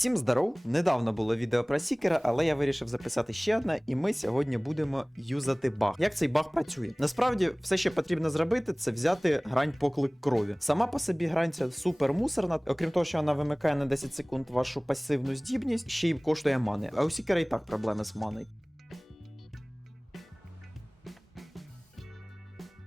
Всім здоров! Недавно було відео про Сікера, але я вирішив записати ще одне, і ми сьогодні будемо юзати баг. Як цей баг працює? Насправді, все, що потрібно зробити, це взяти грань поклик крові. Сама по собі грань ця супер мусорна, окрім того, що вона вимикає на 10 секунд вашу пасивну здібність, ще й коштує мани. А у Сікера і так проблеми з маною.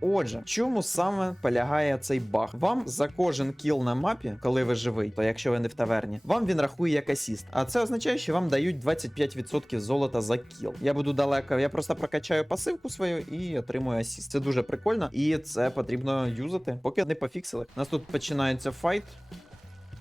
Отже, в чому саме полягає цей баг? Вам за кожен кіл на мапі, коли ви живий, то якщо ви не в таверні, вам він рахує як асіст. А це означає, що вам дають 25% золота за кіл. Я буду далеко, я просто прокачаю пасивку свою і отримую асіст. Це дуже прикольно, і це потрібно юзати, поки не пофіксили. У нас тут починається файт.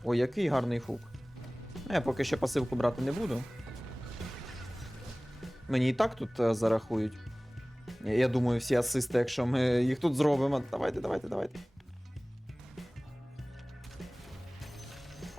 Ой, який гарний хук. Я поки що пасивку брати не буду. Мені і так тут е, зарахують. Я, я думаю, всі асисти, якщо ми їх тут зробимо. Давайте, давайте, давайте.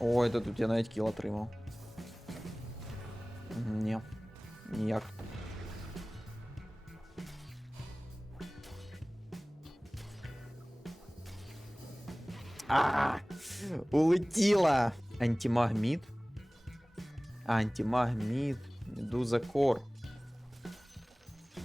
Ой, та тут я навіть кіл отримав. Мгм, Ні. Ніяк. А! Улетіла! Антимагмід. Антимагмід. Медуза Кор.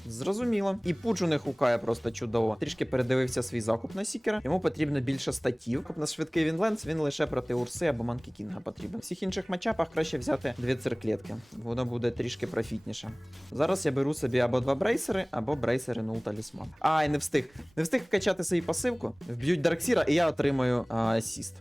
Зрозуміло. І пудж у них гукає просто чудово. Трішки передивився свій закуп на Сікера. Йому потрібно більше статів. На швидкий Вінленс він лише проти Урси або Манкі Кінга потрібен. В всіх інших матчапах краще взяти дві цирклетки. Воно буде трішки профітніше. Зараз я беру собі або два брейсери, або брейсери нул талісман. Ай, не встиг. Не встиг вкачати свою пасивку. Вб'ють Дарксіра, і я отримаю асіст.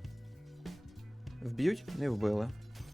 Вб'ють? Не вбили.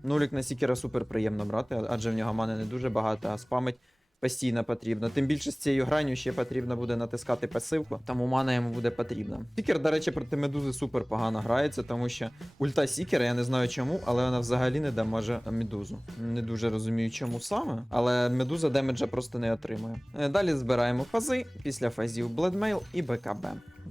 Нулік на Сікера супер приємно брати, адже в нього мани не дуже багато, а спамить постійно потрібно. Тим більше з цією гранню ще потрібно буде натискати пасивку, тому мана йому буде потрібна. Сікер, до речі, проти медузи супер погано грається, тому що ульта Сікера, я не знаю чому, але вона взагалі не дамаже медузу. Не дуже розумію, чому саме, але медуза демеджа просто не отримує. Е, Далі збираємо фази, після фазів Бледмейл і БКБ.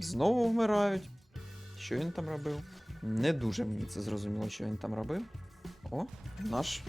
Знову вмирають. Що він там робив? Не дуже мені це зрозуміло, що він там робив. О, наш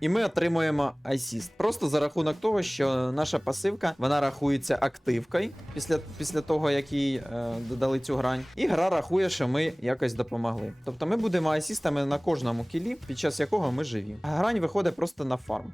і ми отримуємо асіст. Просто за рахунок того, що наша пасивка вона рахується активкою після, після того, як їй е, додали цю грань. І гра рахує, що ми якось допомогли. Тобто ми будемо асістами на кожному кілі, під час якого ми живі. Грань виходить просто на фарм.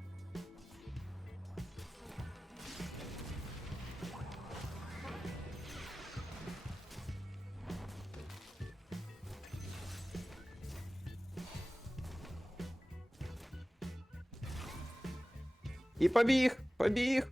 Побіг! Побіг!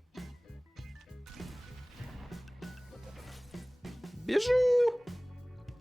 Біжу!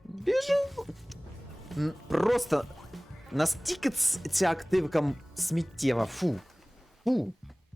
Біжу! Просто настільки ця активка сміттєва. Фу. Фу.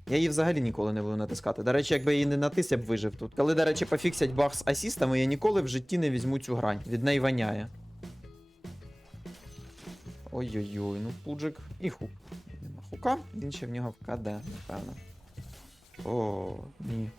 Я її взагалі ніколи не буду натискати. До речі, якби її не натис, я б вижив тут. Коли, до речі, пофіксять баг з асістами, я ніколи в житті не візьму цю грань. Від неї воняє. Ой-ой-ой, ну пуджик. І хук. Нема хука, він ще в нього в КД, напевно. О, ні.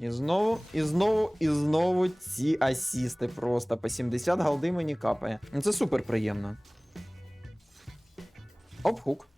І знову, і знову, і знову ці асісти просто. По 70 голди мені капає. Ну це супер приємно. Оп, хук.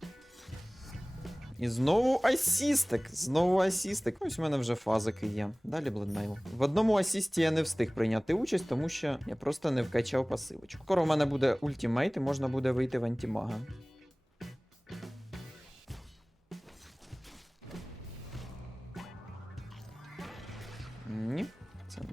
І знову асістик. Знову асістик. Ось у мене вже фазики є. Далі бледмейл. В одному асісті я не встиг прийняти участь, тому що я просто не вкачав пасивочку. Скоро в мене буде ультімейт і можна буде вийти в антимага.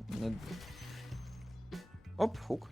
Не. Оп, хук.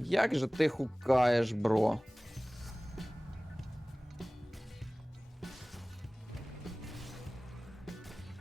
Як же ти хукаєш, бро?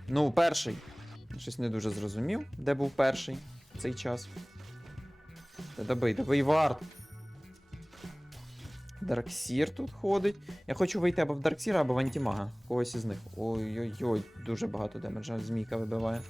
Ну, перший. Щось не дуже зрозумів, де був перший в цей час. Добий, добий варт. Дарксір тут ходить. Я хочу вийти або в Дарксіра, або в антимага. Когось із них. Ой-ой-ой, дуже багато демеджа. Змійка вибиває.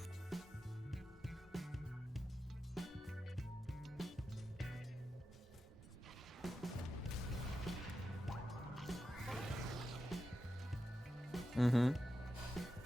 Угу.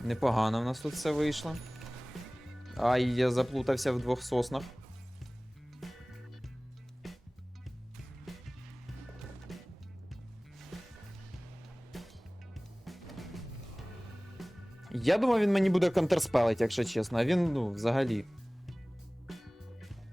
Непогано в нас тут все вийшло. Ай, я заплутався в двох соснах. Я думав, він мені буде контрспелить, якщо чесно, а він, ну, взагалі.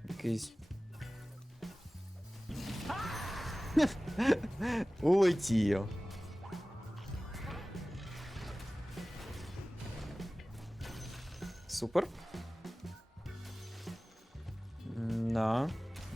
Якийсь. Улетів. Супер. Да.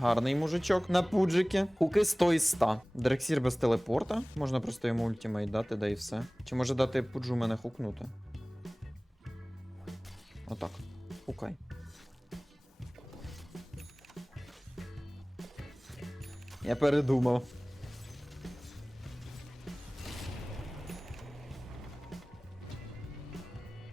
Гарний мужичок на пуджики. Хуки 100 із 100. Дрексір без телепорта. Можна просто йому ультимейт дати, да і все. Чи може дати пуджу мене хукнути? Отак. Хукай. Я передумав.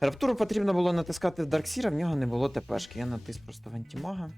Раптуру потрібно було натискати Дарксіра, в нього не було ТПшки. Я натис просто в.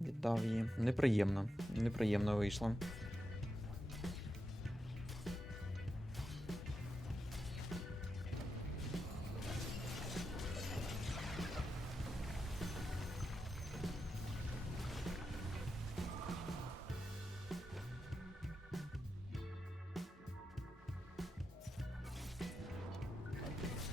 Віддав її. Неприємно. Неприємно вийшло.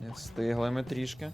Не встигли ми трішки.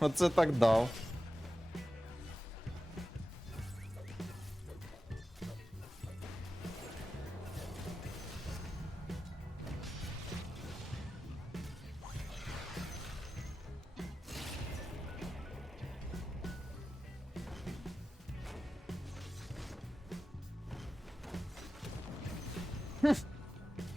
Оце так дав.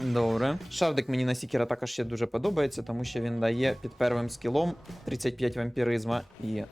Добре. Шавдик мені на Сікера також ще дуже подобається, тому що він дає під первим скілом 35 вампіризма і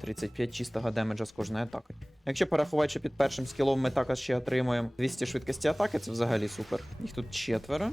35 чистого демеджа з кожної атаки. Якщо порахувати, що під першим скілом ми також ще отримуємо 200 швидкості атаки, це взагалі супер. Їх тут четверо.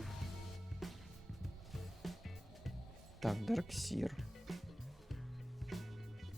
Так, Дарксір.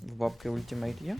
В бабки ультимейт є?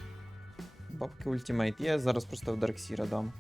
В бабки ультимейт є, зараз просто в Дарксіра дам.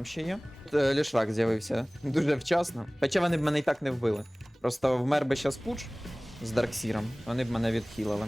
Там ще є? Е, Лішрак з'явився дуже вчасно. Хоча вони б мене і так не вбили. Просто вмер би щас пуч з Дарксіром, вони б мене відхилили.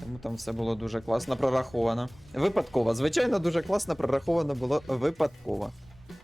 Тому там все було дуже класно прораховано. Випадково. Звичайно, дуже класно прораховано було випадково.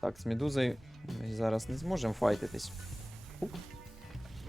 Так, з медузою ми зараз не зможемо файтитись. Уп.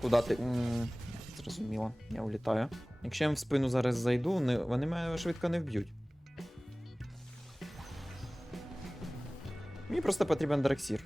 Куда ти. М, Зрозуміло, я улітаю. Якщо я в спину зараз зайду, вони мене швидко не вб'ють. Мені просто потрібен Драксір.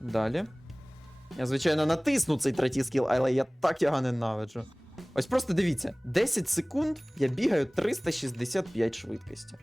Далі. Я, звичайно, натисну цей третій скіл, але я так його ненавиджу. Ось просто дивіться: 10 секунд я бігаю 365 швидкості.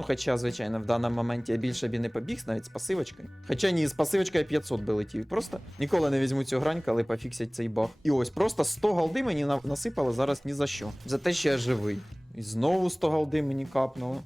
Ну, хоча, звичайно, в даному моменті я більше б і не побіг, навіть з пасивочкою. Хоча ні, з пасивочкою 500 би летів. Просто ніколи не візьму цю грань, коли пофіксять цей баг. І ось просто 100 голди мені на- насипали зараз ні за що. За те, що я живий. І знову 100 голди мені капнуло.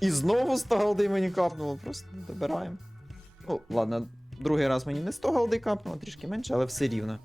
І знову 100 голди мені капнуло. Просто добираємо. Ну, ладно, другий раз мені не 100 голди капнуло, трішки менше, але все рівно.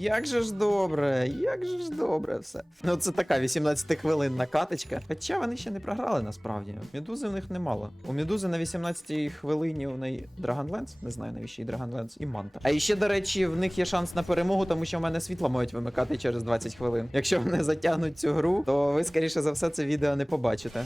Як же ж добре, як же ж добре все. Ну це така 18 хвилинна каточка. Хоча вони ще не програли насправді. Медузи в них немало. У Медузи на 18 хвилині у неї Dragonlance, не знаю навіщо їй Dragonlance, і Манта. А ще, до речі, в них є шанс на перемогу, тому що в мене світло можуть вимикати через 20 хвилин. Якщо вони затягнуть цю гру, то ви, скоріше за все, це відео не побачите.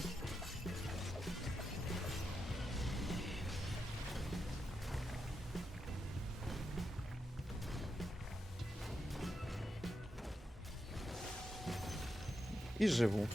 І живу.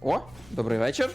О, добрий вечір.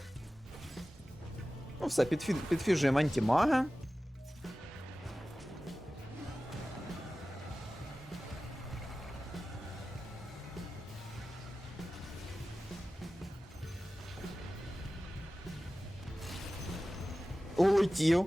Ну все, підфі... підфіжуємо антимага. Улетів.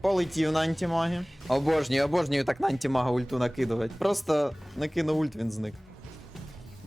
Полетів на антимагі. Обожнюю, обожнюю так на антимага ульту накидувати. Просто накинув ульт, він зник.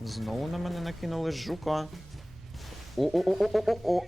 Знову на мене накинули жука. О-о-о-о-о-о.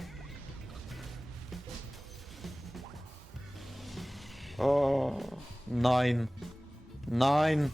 Найн. Найн.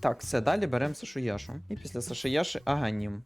Так, все, далі беремо Сашуяшу. І після Сашуяши Аганім.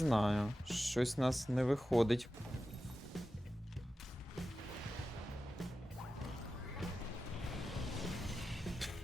Знаю. Щось у нас не виходить.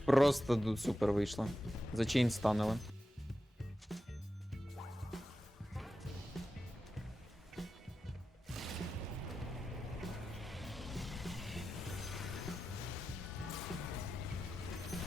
Просто тут супер вийшло. За чейн станили.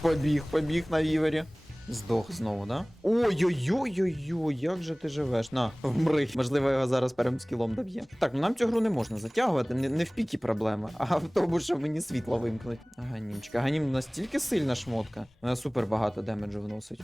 Побіг, побіг на вівері. Здох знову, да? Ой-ой-ой-ой-ой, як же ти живеш? На, вмри. Можливо, його зараз перем скілом доб'є. Так, ну нам цю гру не можна затягувати, не, не в пікі проблема, а в тому, що мені світло вимкнуть. Ганімчика. Ганім настільки сильна шмотка. Вона супер багато демеджу вносить.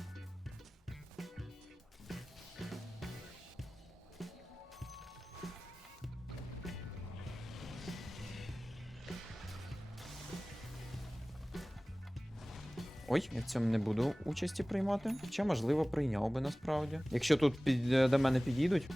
Ой, я в цьому не буду участі приймати. Хоча, можливо, прийняв би насправді. Якщо тут під, е, до мене підійдуть.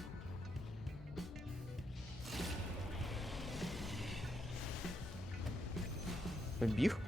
Побіг.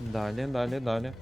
Далі, далі, далі.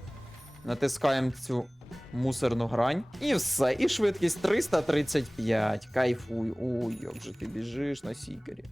Натискаємо цю мусорну грань. І все. І швидкість 335. Кайфуй. Ой, як же ти біжиш на сікері.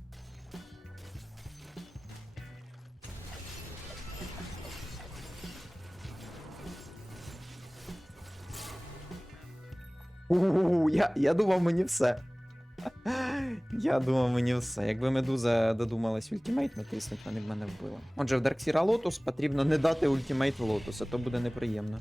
Я, я думав мені все. Я думав мені все. Якби медуза додумалась ультимейт натиснуть, вони б мене вбили. Отже, в Дарксіра Лотус потрібно не дати ультимейт Лотуса, то буде неприємно.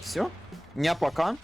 Все? Ня пока.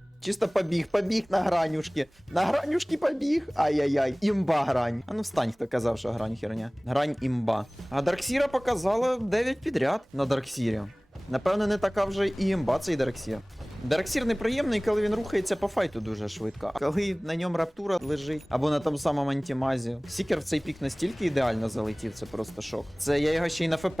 Чисто побіг, побіг на гранюшки. На гранюшки побіг. Ай-яй-яй. Імба грань. А ну встань, хто казав, що грань херня. Грань імба. А Дарксіра показала 9 підряд на Дарксірі. Напевно, не така вже і імба цей Дарксір. Дарксір неприємний, коли він рухається по файту дуже швидко. А коли на ньому раптура лежить, або на тому самому антимазі. Сікер в цей пік настільки ідеально залетів, це просто шок. Це я його ще й на ФП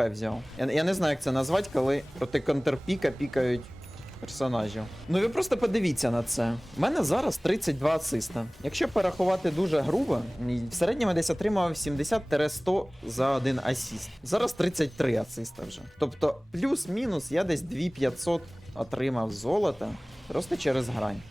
взяв. Я, я не знаю, як це назвати, коли проти контрпіка пікають персонажів. Ну ви просто подивіться на це. У мене зараз 32 асиста. Якщо порахувати дуже грубо, в середньому десь отримав 70-100 за один асіст. Зараз 33 асиста вже. Тобто, плюс-мінус я десь 2500 отримав золота просто через грань.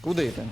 Куди ти?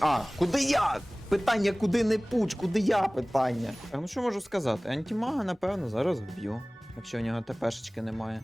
А, куди я? Питання, куди не пуч, куди я питання. А ну що можу сказати? Антимага, напевно, зараз вб'ю, якщо в нього ТПшечки немає.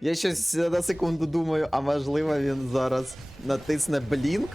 Я щось на секунду думаю, а можливо він зараз натисне блінк.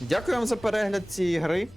Дякую вам за перегляд цієї гри.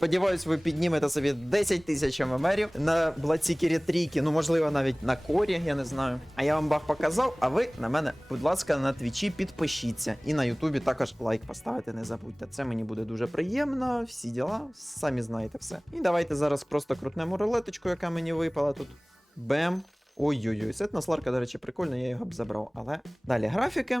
Сподіваюсь, ви піднімете собі 10 тисяч ММРів на Бладсікері трійки, ну можливо навіть на корі, я не знаю. А я вам бах показав, а ви на мене, будь ласка, на твічі підпишіться. І на Ютубі також лайк поставити, не забудьте. Це мені буде дуже приємно. Всі діла, самі знаєте все. І давайте зараз просто крутнемо рулеточку, яка мені випала тут. Бем. Ой-ой-ой, сет на сларка, до речі, прикольно, я його б забрав. Але далі графіки.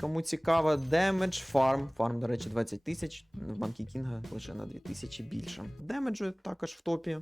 Кому цікаво, демедж, фарм. Фарм, до речі, 20 тисяч. В Банкі Кінга лише на 2000 більше. Демеджу також в топі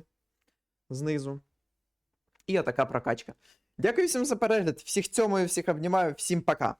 знизу. І отака прокачка. Дякую всім за перегляд. Всіх цьому і всіх обнімаю. Всім пока.